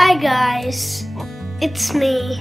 Hi guys, it's me,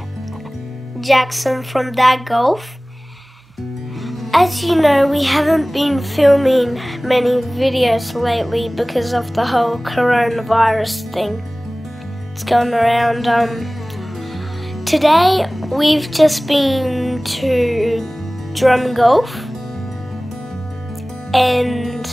Jackson from Dad Golf. As you know, we haven't been filming many videos lately because of the whole coronavirus thing. It's going around. Um, today we've just been to Drummond Golf, and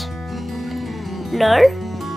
no,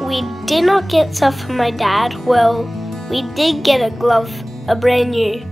we did not get stuff from my dad. Well, we did get a glove, a brand new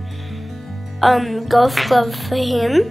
um, golf glove for him,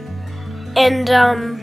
and um,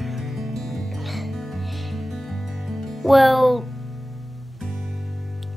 well,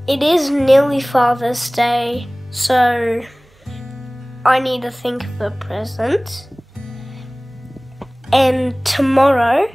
it is nearly Father's Day, so I need to think of a present. And tomorrow,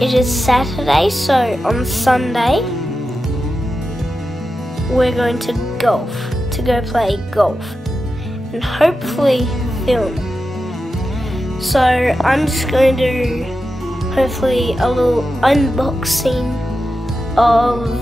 it is Saturday, so on Sunday, we're going to golf, go play golf, and hopefully film. So I'm just going to do hopefully a little unboxing of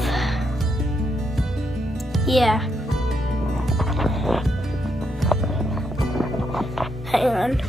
yeah. Hang on.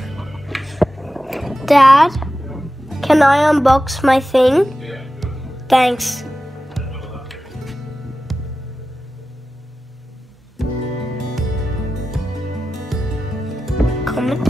Dad, can I unbox my thing? Thanks.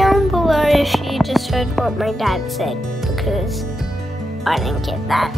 Down below if you just heard what my dad said because I didn't get that.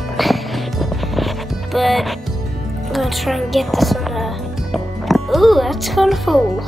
but I'm gonna try and get this on a. Ooh, that's full.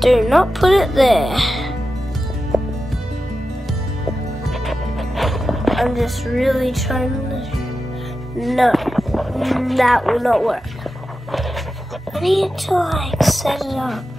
Do not put it there. I'm just really trying to. No, that will not work. I need to like set it up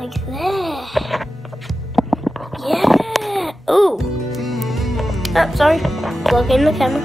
like that. Yeah. Ooh. Oh, sorry. Plug in the camera.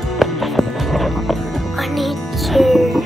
I need to.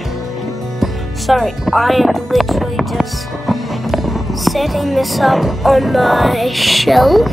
Sorry, I am literally just setting this up on my shelf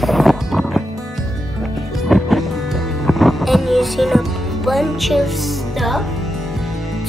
and using a bunch of stuff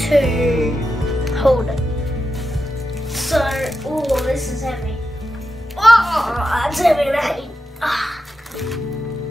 to hold it. So, oh, this is heavy. Oh, heavy, that. Ah.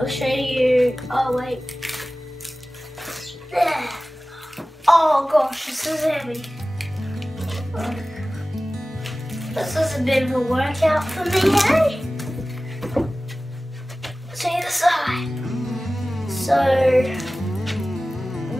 I'll show you. Oh, wait. There. Oh, gosh, this is heavy. This is a bit of a workout for me, eh? See the side. So,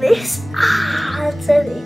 this, ah, that's heavy,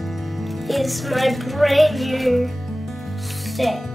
is my brand new set.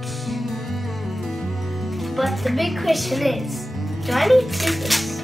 But the big question is, do I need scissors?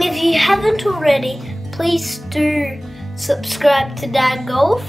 If you haven't already, please do subscribe to Dad Golf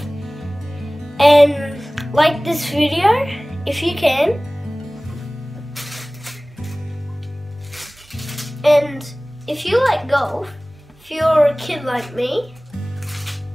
and like this video if you can. And if you like golf, if you're a kid like me,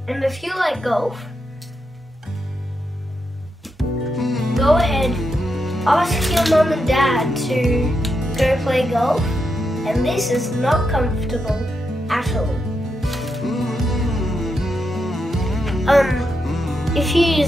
and if you like golf, go ahead, ask your mom and dad to go play golf. And this is not comfortable at all. Um, if you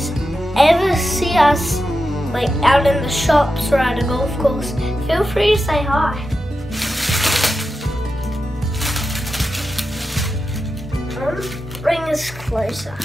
ever see us like out in the shops or at a golf course, feel free to say hi. Bring us closer.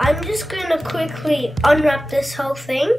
I'm just going to quickly unwrap this whole thing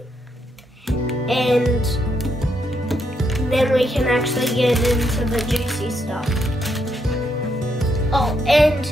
and then we can actually get into the juicy stuff. Oh, and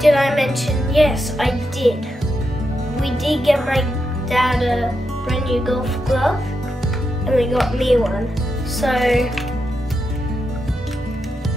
did I mention? Yes, I did. We did get my dad a brand new golf glove and we got me one. So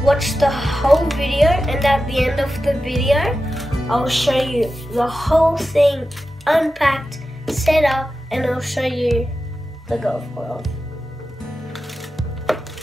watch the whole video and at the end of the video I'll show you the whole thing unpacked, set up, and I'll show you the golf glove.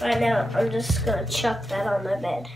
Right now, I'm just gonna chuck that on my bed.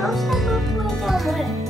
How's that the down there?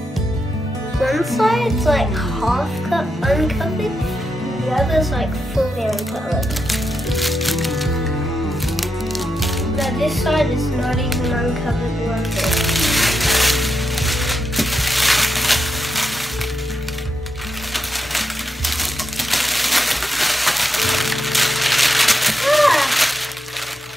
One side's like half cut uncovered, the other's like fully uncovered. Now this side is not even uncovered one bit.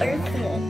Open it.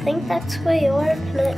I think that's where you open it.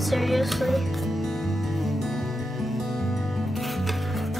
Seriously?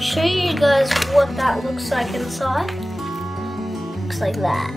Show you guys what that looks like inside. Looks like that.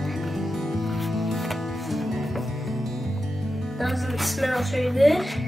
Doesn't smell too good.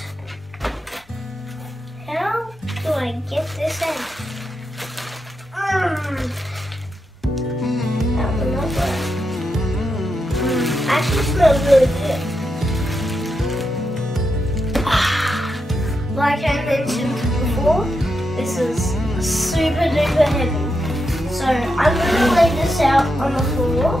Super heavy. So I'm gonna lay this out on the floor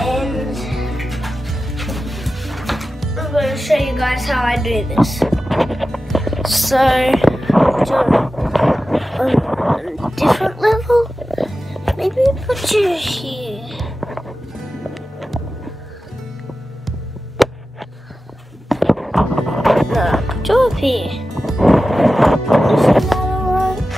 and I'm going to show you guys how I do this. So, on a different level, maybe put you here. No, you up here.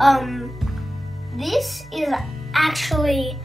Um, this is actually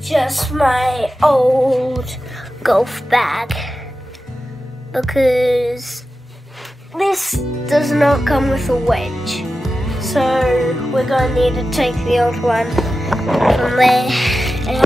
just my old golf bag because this does not come with a wedge. So we're going to need to take the old one from there. You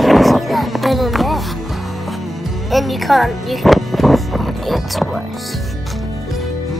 can see that in there. And you can't, you can, it's worse.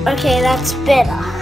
Okay, that's better.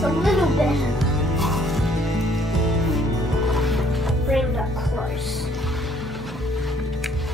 A little better. Bring that close.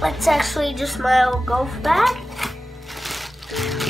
Let's actually just my old golf bag. Ooh.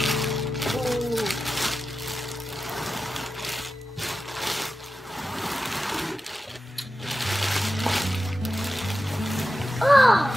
Oh.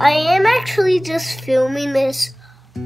I am actually just filming this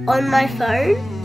on my phone.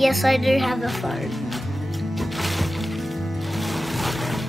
Yes, I do have a phone.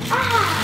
Ah.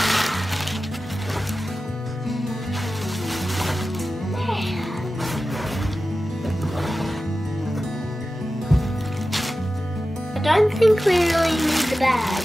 I don't think we really need the bag.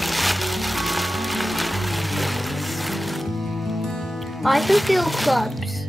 I can feel clubs,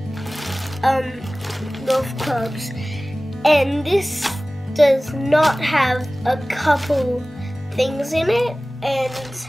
um, golf clubs, and this does not have a couple things in it, and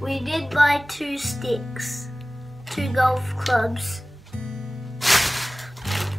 we did buy two sticks, two golf clubs.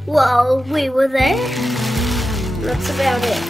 While we were there, that's about it.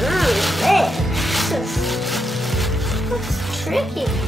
Oh man, this is that's tricky.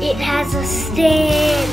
It has a stand.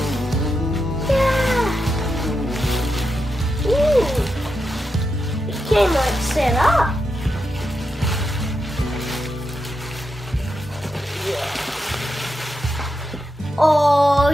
Yeah. Ooh. It came like set up. Yeah. Oh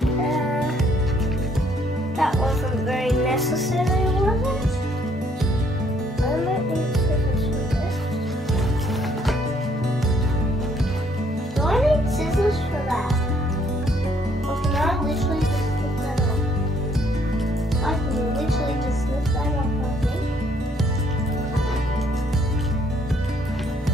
Uh, that wasn't very necessary,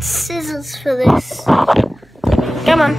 scissors for this. Come on.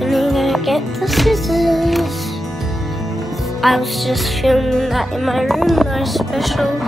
I need to get the scissors. I was just filming that in my room, no special.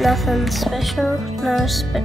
Nothing special, no spe-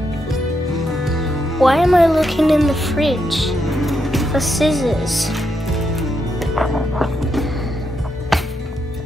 Why am I looking in the fridge for scissors?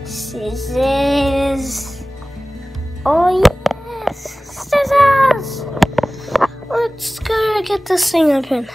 Scissors. Oh yes, this thing open.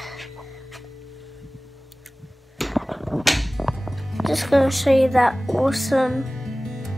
Just gonna show you that awesome.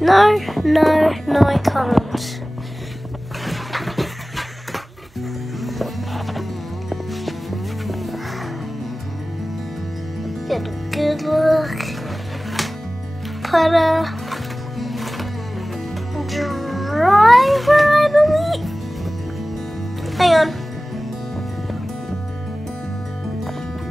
No, no, no, I can't.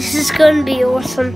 This is gonna be awesome.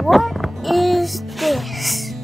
What is this?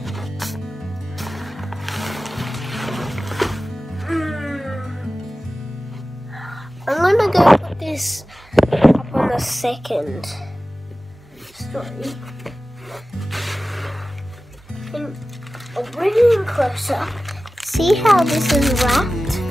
Mm. I'm gonna go put this up on the second story. I'll bring it in closer. See how this is wrapped?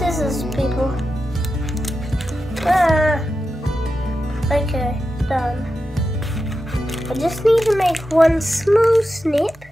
Scissors, people. Ah. Okay, done. I just need to make one small snip.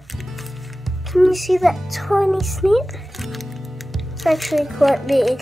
Can you see that tiny snip? It's actually quite big.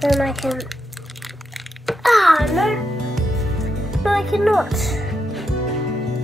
Then I can Ah, no. No, I cannot.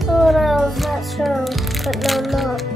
Oh no, that's wrong. but no, I'm not.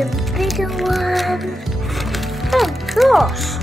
A bigger one. Oh, gosh.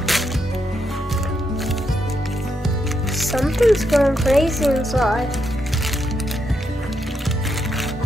Something's going crazy inside.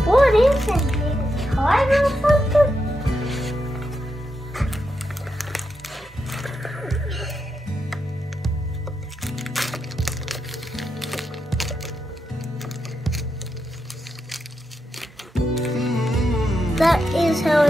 What is it? Tiger or something?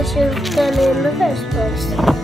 I should have done it in the first place.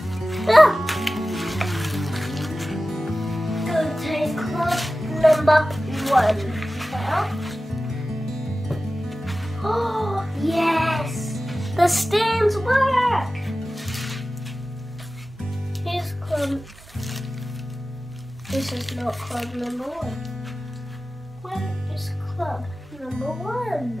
Club number one?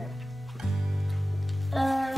Uh,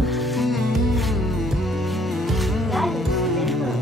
that is number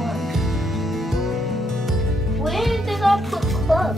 one. Where did I put club?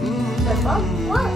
Number one.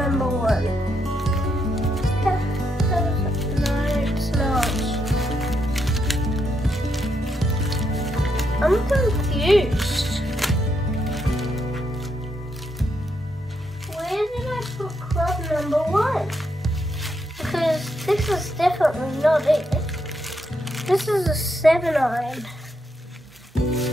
Number one. No, it's not. I'm confused. Where did I put club number one? Because this is definitely not it. This is a seven iron.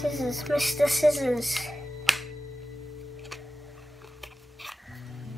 Scissors, Mr. Scissors.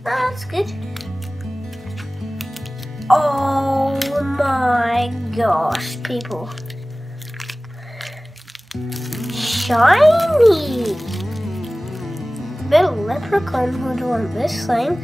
That's good. Oh my gosh, people. Shiny! A leprechaun would want this thing.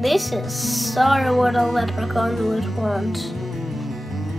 This is so what a leprechaun would want.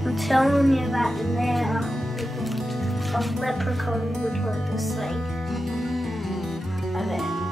I'm telling you that now. A leprechaun would want this thing. I bet.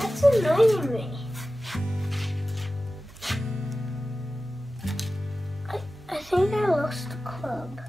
That's annoying me. I, I think I lost the club.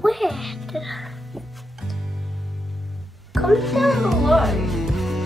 Where did I? Comment down below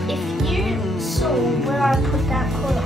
if you saw where I put that club.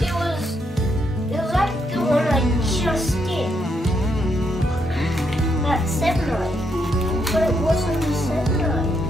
It was, it was like the one I just did. That seven oh eye, but it wasn't the seven oh eye.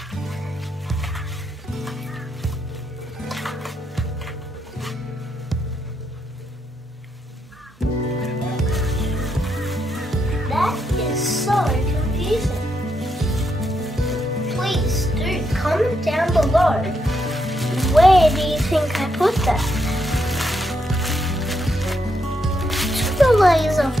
Layers of oh.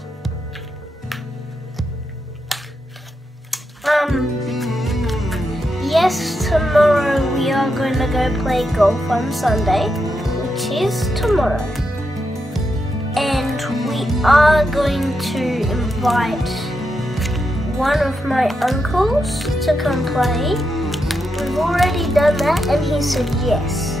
He said yes.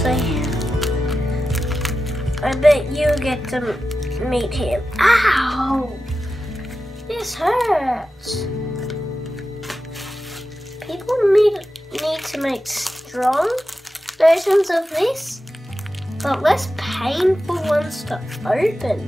So I bet you get to meet him. Ow! This hurts. People need, need to make strong versions of this, but less painful ones to open.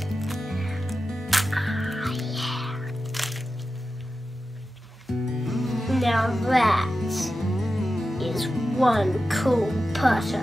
Ah, yeah. Now that one cool putter.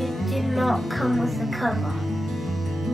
It did not come with the cover.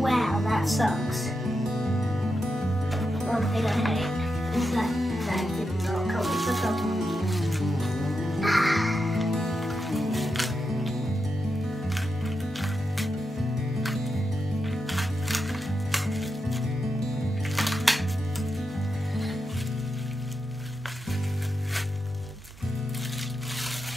Wow, that sucks. One thing I hate is that that did not come with the cover.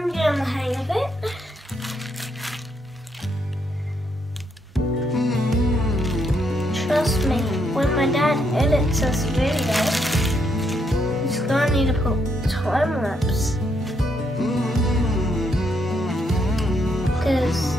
I'm getting the hang of it. Trust me, when my dad edits this video, he's gonna need to put time lapse. Because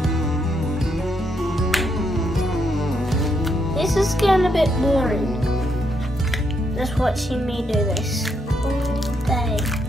this is getting a bit boring. just watching me do this all day.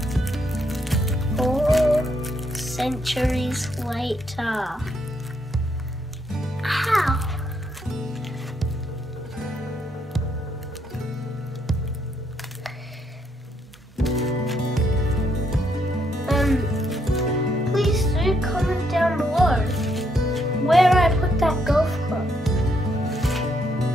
Centuries later.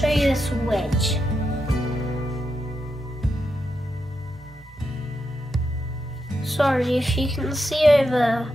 Show you this wedge. Sorry if you can see over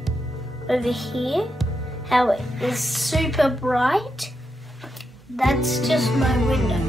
over here how it is super bright. That's just my window.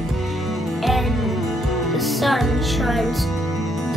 And the sun shines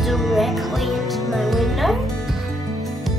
directly into my window.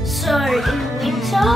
So in winter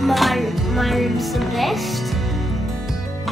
my my room's the best.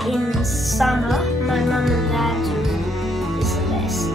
In summer my mum and dad room is the best.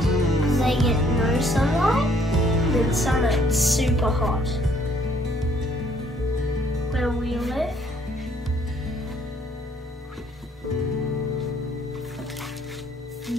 They get no sunlight. And in summer it's super hot where we live.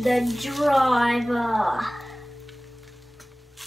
The driver.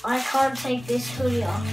I can't take this hoodie off.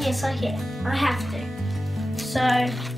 Yes, I can. I have to. So,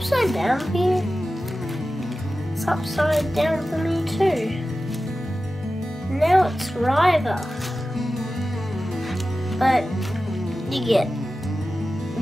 upside down here? It's upside down for me too. Now it's driver but you get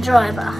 driver.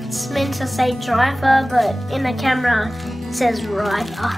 It's meant to say driver, but in the camera it says rider.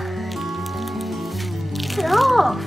Get off!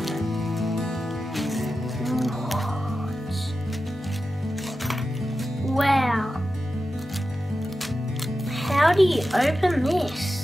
Open this?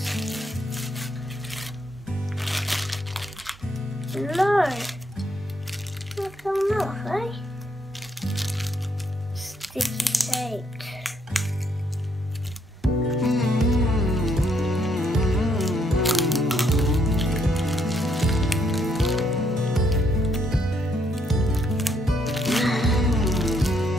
No. Not coming off, eh?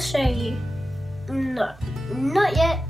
Show you. No, not yet.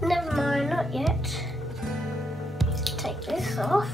Never mind, not yet. Take this off.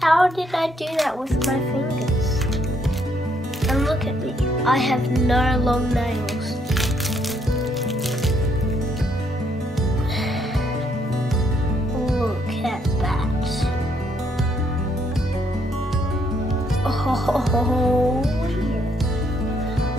How did I do that with my fingers? And look at me. I have no long nails. Look at that. Oh.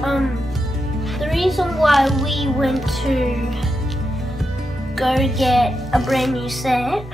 Um, the reason why we went to go get a brand new set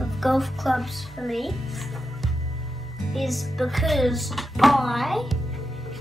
of golf clubs for me is because I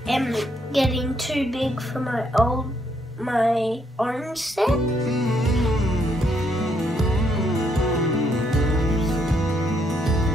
am getting too big for my old my orange set.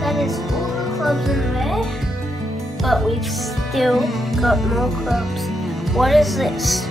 That is all the clubs in there, but we've still got more clubs. What is this?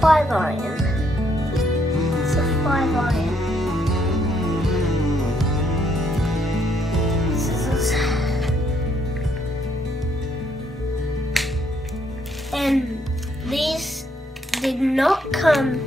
Five iron. It's a five iron. And these did not come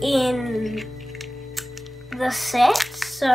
in the set, so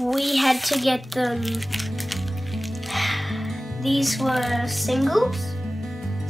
we had to get them. These were singles,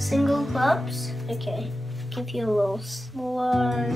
single clubs. Okay, give you a little slow.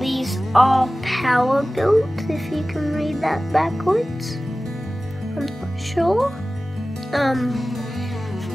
These are PowerBilt, if you can read that backwards. I'm not sure. Um,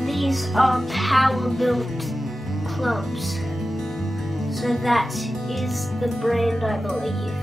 these are PowerBilt clubs. So that is the brand, I believe.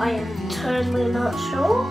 I am totally not sure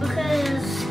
because,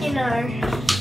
you know,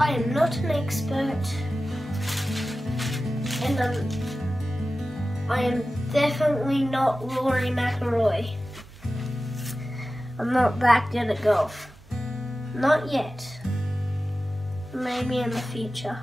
I am not an expert and um, I am definitely not Rory McIlroy. I'm not that good at golf. Not yet. Maybe in the future.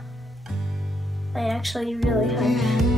I actually really hope.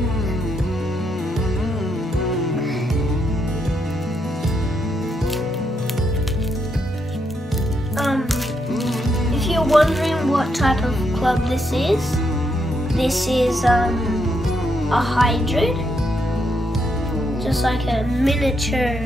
Um, if you're wondering what type of club this is, this is um, a hybrid, just like a miniature,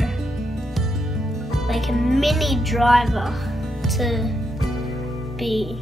like a mini driver to be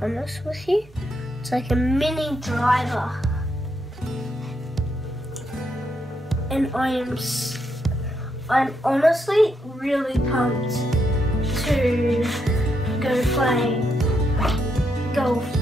honest with you. It's like a mini driver. And I am, I'm honestly really pumped to go play that?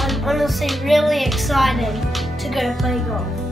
I'm honestly really excited to go play golf.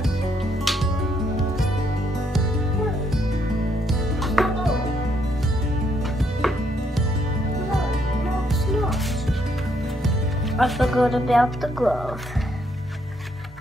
I forgot about the glove.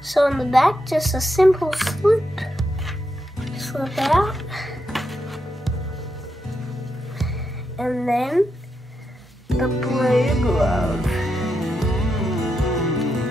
So on the back, just a simple slip slip out. And then the blue glove.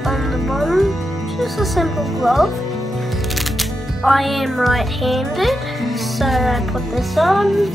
On the bottom, just a simple glove. I am right-handed, so I put this on.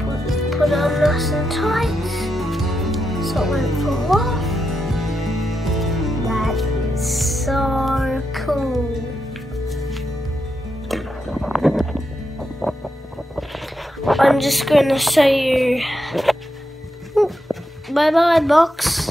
Put, put on nice and tight, so it won't fall off. That is so I'm just going to show you. Bye bye, box.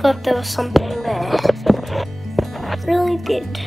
Thought there was something there. Really did.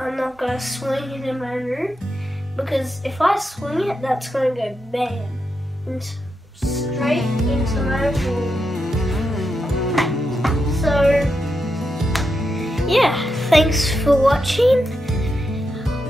I'm not going to swing it in my room because if I swing it, that's going to go bam and straight into my room. So, yeah, thanks for watching.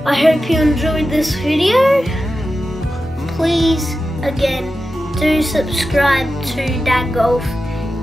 I hope you enjoyed this video. Please, again, do subscribe to Dad Golf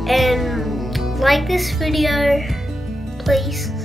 and like this video, please.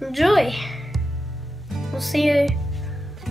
Enjoy. We'll see you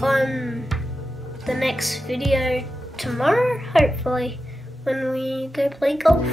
on the next video tomorrow, hopefully, when we go play golf.